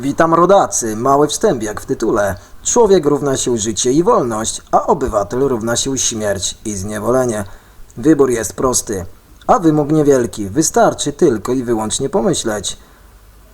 Witam rodacy, mały wstęp jak w tytule. Człowiek równa się życie i wolność, a obywatel równa się śmierć i zniewolenie. Wybór jest prosty, a wymóg niewielki. Wystarczy tylko i wyłącznie pomyśleć.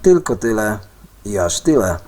Tylko tyle i aż tyle.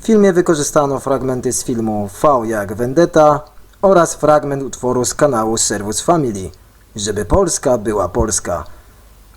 W filmie wykorzystano fragmenty z filmu V jak Vendetta oraz fragment utworu z kanału Servus Family, żeby Polska była Polska.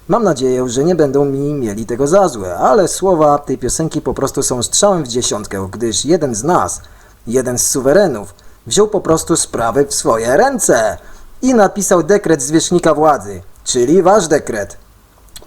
Mam nadzieję, że nie będą mi mieli tego za złe, ale słowa tej piosenki po prostu są strzałem w dziesiątkę, gdyż jeden z nas, jeden z suwerenów, wziął po prostu sprawy w swoje ręce i napisał dekret zwierzchnika władzy, czyli wasz dekret,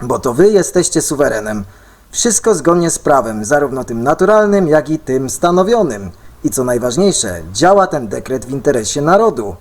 bo to wy jesteście suwerenem. Wszystko zgodnie z prawem, zarówno tym naturalnym, jak i tym stanowionym. I co najważniejsze, działa ten dekret w interesie narodu.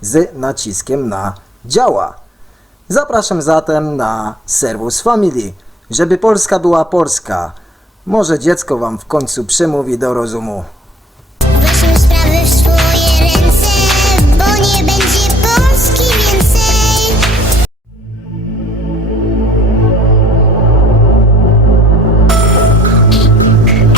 Z naciskiem na działa. Zapraszam zatem na Servus Family, żeby Polska była Polska. Może dziecko wam w końcu przemówi do rozumu.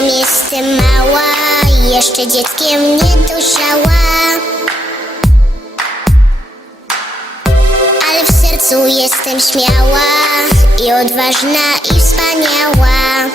Myślą, jestem mała, jeszcze dzieckiem nie dojrzała. Ale w sercu jestem śmiała i odważna i wspaniała.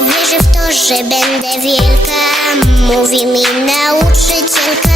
Wierzę w to, że będę wielka, mówi mi nauczycielka.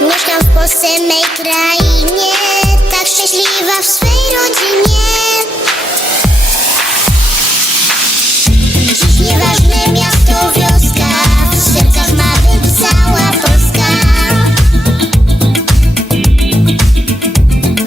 Mieszkam w Polsce, mej krainie szczęśliwa w swej rodzinie. Dziś nieważne miasto, wioska W sercach ma być cała Polska.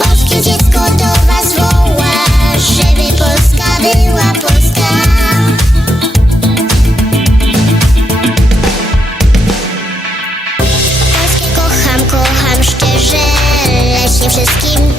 Polskie dziecko do was woła Żeby Polska była Polska. Polskie kocham, kocham szczerze Lecz nie wszystkim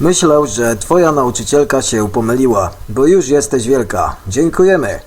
Myślę, że twoja nauczycielka się pomyliła, bo już jesteś wielka. Dziękujemy.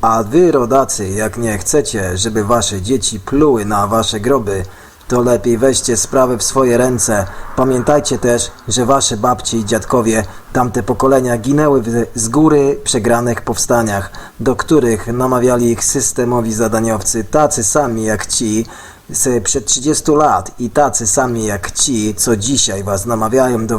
A wy, rodacy, jak nie chcecie, żeby wasze dzieci pluły na wasze groby, to lepiej weźcie sprawy w swoje ręce. Pamiętajcie też, że wasze babcie i dziadkowie, tamte pokolenia ginęły w z góry przegranych powstaniach, do których namawiali ich systemowi zadaniowcy, tacy sami jak ci, z przed 30 lat i tacy sami jak ci, co dzisiaj was namawiają do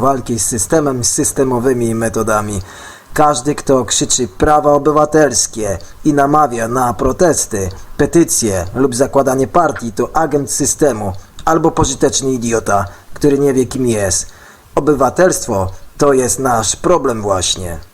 walki z systemem, systemowymi metodami. Każdy, kto krzyczy prawa obywatelskie i namawia na protesty, petycje lub zakładanie partii, to agent systemu albo pożyteczny idiota, który nie wie kim jest. Obywatelstwo to jest nasz problem właśnie.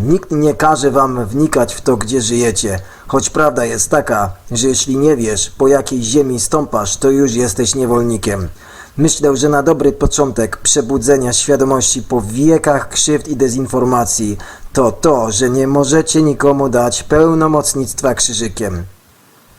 Nikt nie każe wam wnikać w to, gdzie żyjecie, choć prawda jest taka, że jeśli nie wiesz, po jakiej ziemi stąpasz, to już jesteś niewolnikiem. Myślę, że na dobry początek przebudzenia świadomości po wiekach krzywd i dezinformacji to to, że nie możecie nikomu dać pełnomocnictwa krzyżykiem.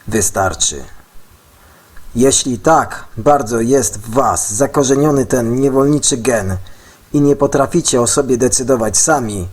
Wystarczy. Jeśli tak bardzo jest w Was zakorzeniony ten niewolniczy gen i nie potraficie o sobie decydować sami,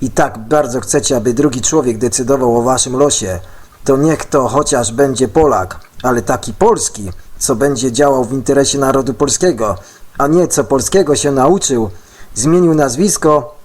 i tak bardzo chcecie, aby drugi człowiek decydował o Waszym losie, to niech to chociaż będzie Polak, ale taki polski, co będzie działał w interesie narodu polskiego, a nie co polskiego się nauczył, zmienił nazwisko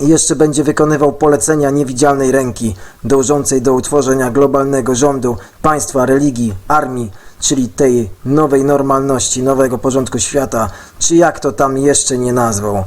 i jeszcze będzie wykonywał polecenia niewidzialnej ręki, dążącej do utworzenia globalnego rządu, państwa, religii, armii, czyli tej nowej normalności, nowego porządku świata, czy jak to tam jeszcze nie nazwał.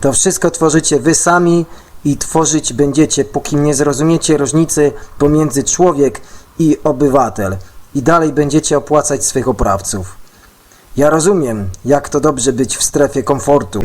To wszystko tworzycie wy sami i tworzyć będziecie, póki nie zrozumiecie różnicy pomiędzy człowiek i obywatel i dalej będziecie opłacać swych oprawców. Ja rozumiem, jak to dobrze być w strefie komfortu.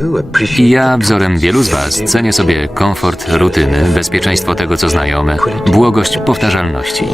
I ja, wzorem wielu z Was, cenię sobie komfort rutyny, bezpieczeństwo tego, co znajome, błogość powtarzalności.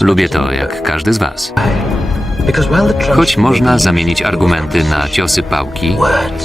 Lubię to, jak każdy z Was. Choć można zamienić argumenty na ciosy pałki,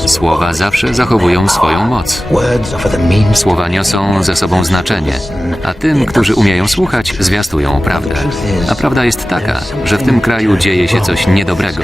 słowa zawsze zachowują swoją moc. Słowa niosą ze sobą znaczenie, a tym, którzy umieją słuchać, zwiastują prawdę. A prawda jest taka, że w tym kraju dzieje się coś niedobrego.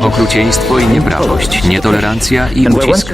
Okrucieństwo i nieprawość, nietolerancja i ucisk.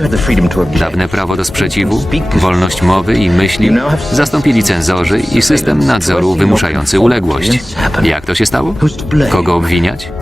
Dawne prawo do sprzeciwu, wolność mowy i myśli zastąpili cenzorzy i system nadzoru wymuszający uległość. Jak to się stało? Kogo obwiniać?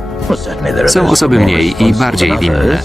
Są osoby mniej i bardziej winne.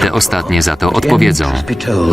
Te ostatnie za to odpowiedzą.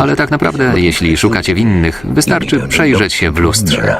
Ale tak naprawdę, jeśli szukacie winnych, wystarczy przejrzeć się w lustrze.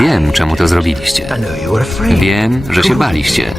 Wiem, czemu to zrobiliście. Wiem, że się baliście.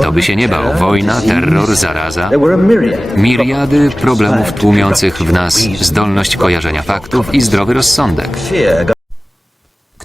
Kto by się nie bał? Wojna, terror, zaraza. Miriady problemów tłumiących w nas zdolność kojarzenia faktów i zdrowy rozsądek.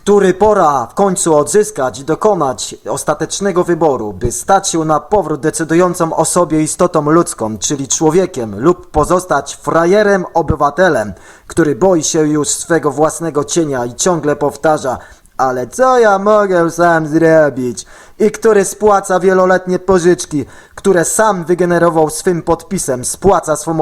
Który pora w końcu odzyskać i dokonać ostatecznego wyboru, by stać się na powrót decydującą o sobie istotą ludzką, czyli człowiekiem, lub pozostać frajerem obywatelem, który boi się już swego własnego cienia i ciągle powtarza ale co ja mogę sam zrobić? I który spłaca wieloletnie pożyczki, które sam wygenerował swym podpisem, spłaca swą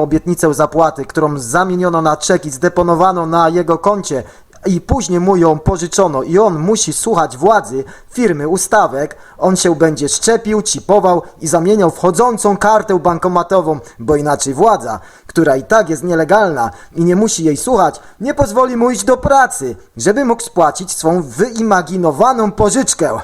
obietnicę zapłaty, którą zamieniono na czek i zdeponowano na jego koncie i później mu ją pożyczono i on musi słuchać władzy, firmy, ustawek, on się będzie szczepił, chipował i zamieniał wchodzącą kartę bankomatową, bo inaczej władza, która i tak jest nielegalna i nie musi jej słuchać, nie pozwoli mu iść do pracy, żeby mógł spłacić swą wyimaginowaną pożyczkę.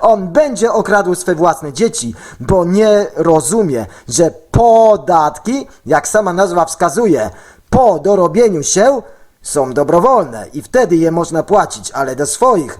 On będzie okradł swe własne dzieci, bo nie rozumie, że podatki, jak sama nazwa wskazuje, po dorobieniu się są dobrowolne i wtedy je można płacić, ale do swoich,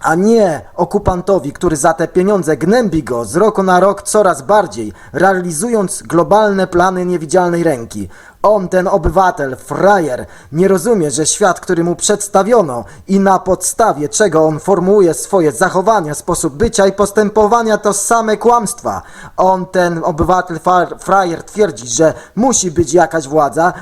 a nie okupantowi, który za te pieniądze gnębi go z roku na rok coraz bardziej, realizując globalne plany niewidzialnej ręki. On, ten obywatel, frajer, nie rozumie, że świat, który mu przedstawiono i na podstawie czego on formułuje swoje zachowania, sposób bycia i postępowania, to same kłamstwa. On, ten obywatel, frajer, twierdzi, że musi być jakaś władza,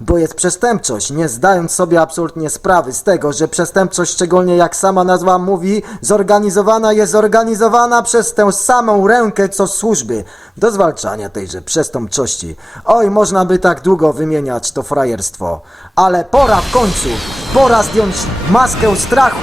bo jest przestępczość, nie zdając sobie absolutnie sprawy z tego, że przestępczość, szczególnie jak sama nazwa mówi, zorganizowana jest zorganizowana przez tę samą rękę co służby do zwalczania tejże przestępczości. Oj, można by tak długo wymieniać to frajerstwo, ale pora w końcu, pora zdjąć maskę strachu.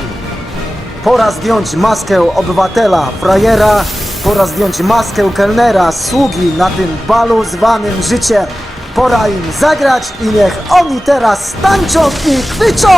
Pora zdjąć maskę obywatela, frajera, pora zdjąć maskę kelnera, sługi na tym balu zwanym życie. Pora im zagrać i niech oni teraz tańczą i kwyczą!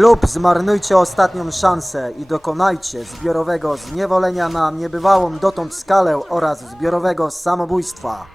Lub zmarnujcie ostatnią szansę i dokonajcie zbiorowego zniewolenia na niebywałą dotąd skalę oraz zbiorowego samobójstwa.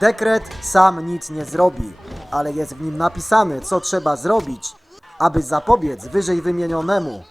Dekret sam nic nie zrobi, ale jest w nim napisane, co trzeba zrobić, aby zapobiec wyżej wymienionemu.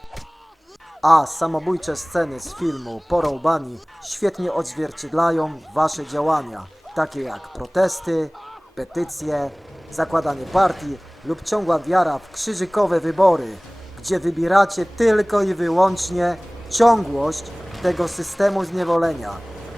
A samobójcze sceny z filmu Porąbani świetnie odzwierciedlają wasze działania, takie jak protesty, petycje, zakładanie partii lub ciągła wiara w krzyżykowe wybory, gdzie wybieracie tylko i wyłącznie ciągłość tego systemu zniewolenia.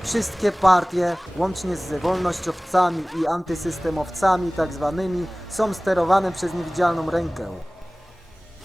Wszystkie partie, łącznie z wolnościowcami i antysystemowcami tak zwanymi, są sterowane przez niewidzialną rękę.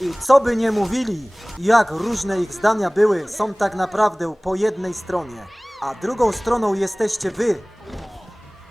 I co by nie mówili, jak różne ich zdania były, są tak naprawdę po jednej stronie, a drugą stroną jesteście wy.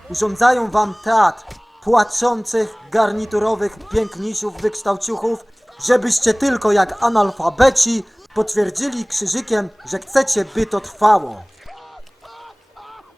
Urządzają wam teatr płaczących, garniturowych pięknisiów wykształciuchów, żebyście tylko jak analfabeci potwierdzili krzyżykiem, że chcecie, by to trwało.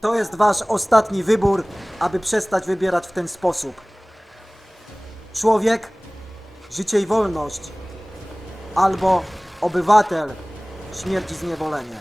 To jest wasz ostatni wybór, aby przestać wybierać w ten sposób. Człowiek, życie i wolność albo obywatel, śmierć i zniewolenie.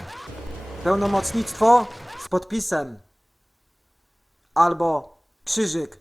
Pełnomocnictwo z podpisem albo krzyżyk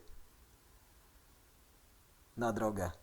na drogę.